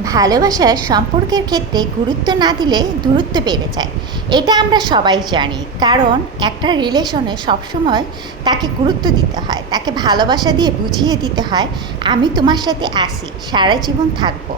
ভালোবাসার সম্পর্কের ক্ষেত্রে গুরুত্ব না দিলে দূরত্ব বেড়ে যায়। এটা আমরা সবাই জানি। কারণ একটা রিলেশনে সবসময় তাকে গুরুত্ব দিতে হয়, তাকে ভালোবাসা দিয়ে বুঝিয়ে দিতে হয়, আমি তোমার সাথে আসি সারা জীবন থাকব।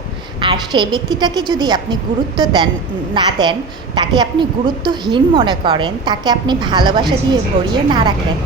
আর সেই ব্যক্তিটাকে যদি আপনি গুরুত্ব দেন, না দেন, তাকে আপনি গুরুত্বহীন মনে করেন, তাকে আপনি ভালোবাসা দিয়ে ভরিয়ে না রাখেন,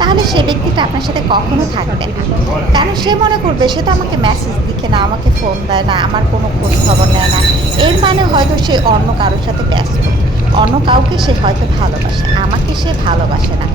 তাহলে সে ব্যক্তিটা আপনার সাথে কখনো থাকবে না। কারণ সে মনে করবে, সে তো আমাকে মেসেজ দিকে না, আমাকে ফোন দেয় না, আমার কোনো খোঁজ খবর নেয় না। এর মানে হয়তো সে অন্য কারোর সাথে ব্যস্ত। অন্য কাউকে সে হয়তো ভালোবাসে, আমাকে সে ভালোবাসে না।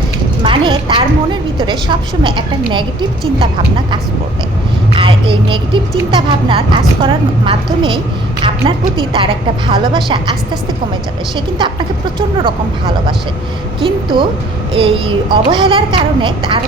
মানে তার মনের ভিতরে সবসময় একটা নেগেটিভ চিন্তা ভাবনা কাজ করবে। আর এই নেগেটিভ চিন্তা ভাবনা কাজ করার মাধ্যমে আপনার প্রতি তার একটা ভালোবাসা আস্তে আস্তে কমে যাবে। সে কিন্তু আপনাকে প্রচণ্ড রকম ভালোবাসে। কিন্তু এই অবহেলার কারণে তার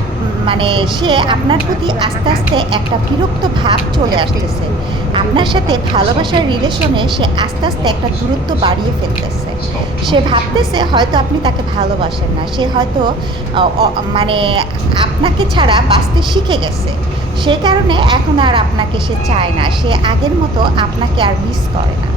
মানে সে আপনার প্রতি আস্তে আস্তে একটা বিরক্ত ভাব চলে আসতেছে। আপনার সাথে ভালোবাসার রিলেশনে সে আস্তে আস্তে একটা দূরত্ব বাড়িয়ে ফেলতেছে। সে ভাবতেছে হয়তো আপনি তাকে ভালোবাসেন না। সে হয়তো মানে আপনাকে ছাড়া বাঁচতে শিখে গেছে। সেই কারণে এখন আর আপনাকে সে চায় না। সে আগের মতো আপনাকে আর মিস করে না।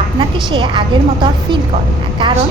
আপনাকে সে আগের মতো আর ফিল করে না। কারণ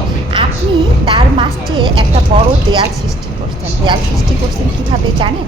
আপনি তার মাঝে একটা বড় দেয়াল সৃষ্টি করছেন। দেয়াল সৃষ্টি করছেন কীভাবে জানেন?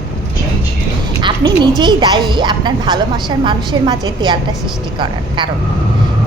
আপনি নিজেই দায়ী আপনার ভালোবাসার মানুষের মাঝে দেয়ালটা সৃষ্টি করার কারণ।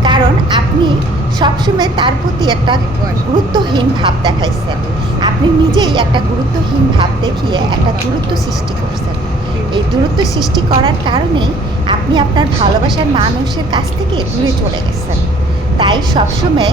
কারণ আপনি সবসময় তার প্রতি একটা গুরুত্বহীন ভাব দেখাইছেন। আপনি নিজেই একটা গুরুত্বহীন ভাব দেখিয়ে একটা গুরুত্ব সৃষ্টি করছেন। এই দূরত্ব সৃষ্টি করার কারণে আপনি আপনার ভালোবাসার মানুষের কাছ থেকে দূরে চলে গেছেন। তাই সবসময়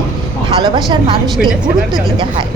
ভালোবাসার মানুষকে গুরুত্ব দিতে হয়।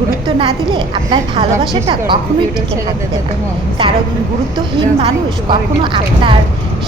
গুরুত্ব না দিলে আপনার ভালোবাসাটা কখনোই টিকে থাকবে না। কারণ গুরুত্বহীন মানুষ কখনো আপনার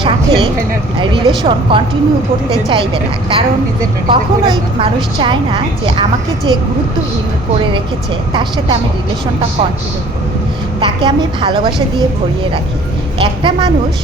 সাথে রিলেশন কন্টিনিউ করতে চাইবে না। কারণ কখনোই মানুষ চায় না যে আমাকে যে গুরুত্বহীন করে রেখেছে তার সাথে আমি রিলেশনটা কন্টিনিউ করব তাকে আমি ভালোবাসা দিয়ে ভরিয়ে রাখি। একটা মানুষ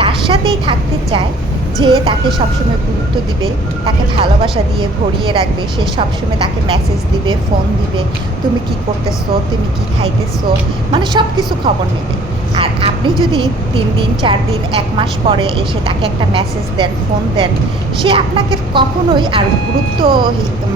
তার সাথেই থাকতে চায় যে তাকে সবসময় গুরুত্ব দিবে, তাকে ভালোবাসা দিয়ে ভরিয়ে রাখবে, সে সবসময় তাকে মেসেজ দিবে ফোন দিবে, তুমি কি করতেছো? তুমি কি খাইতেছো? মানে সব কিছু খবর নেবে। আর আপনি যদি তিন দিন, চার দিন, এক মাস পরে এসে তাকে একটা মেসেজ দেন ফোন দেন, সে আপনাকে কখনোই আর গুরুত্ব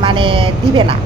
মানে দিবে না।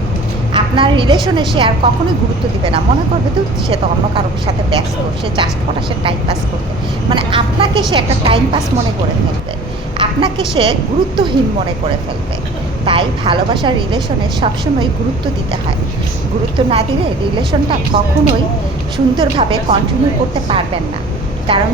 আপনার রিলেশনে সে আর কখনোই গুরুত্ব দিবে না। মনে করবে তো সে তো অন্য কারোর সাথে ব্যস্ত, সে করা সে টাইম পাস করবে। মানে আপনাকে সে একটা টাইম পাস মনে করে ফেলবে। আপনাকে সে গুরুত্বহীন মনে করে ফেলবে। তাই ভালোবাসার রিলেশনে সবসময় গুরুত্ব দিতে হয়। গুরুত্ব না দিলে রিলেশনটা কখনোই সুন্দরভাবে কন্টিনিউ করতে পারবেন না। কারণ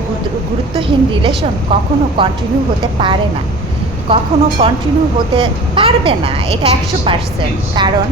গুরুত্বহীন রিলেশন কখনো কন্টিনিউ হতে পারে না। কখনো কন্টিনিউ হতে পারবে না, এটা একশো পার্সেন্ট কারণ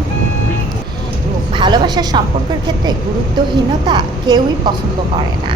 ভালোবাসার সম্পর্কের ক্ষেত্রে গুরুত্বহীনতা কেউই পছন্দ করে না।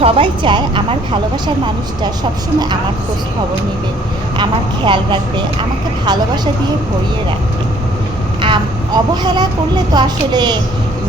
সবাই চায় আমার ভালোবাসার মানুষটা সবসময় আমার খোঁজ খবর নেবে, আমার খেয়াল রাখবে, আমাকে ভালোবাসা দিয়ে ভরিয়ে রাখবে। অবহেলা করলে তো আসলে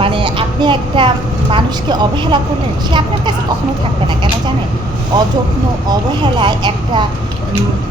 মানে আপনি একটা মানুষকে অবহেলা করলেন, সে আপনার কাছে কখনো থাকবে না, কেন জানেন? অযত্ন, অবহেলায় একটা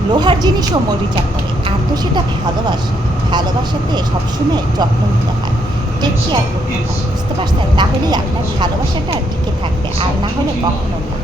লোহার জিনিসও মরিচা করে আর তো সেটা ভালোবাসা। ভালোবাসাতে সবসময় যত্ন নিতে হয়। টেক কেয়ার করতে বুঝতে পারছেন? তাহলেই আপনার ভালোবাসাটা টিকে থাকবে আর না হলে কখনো না।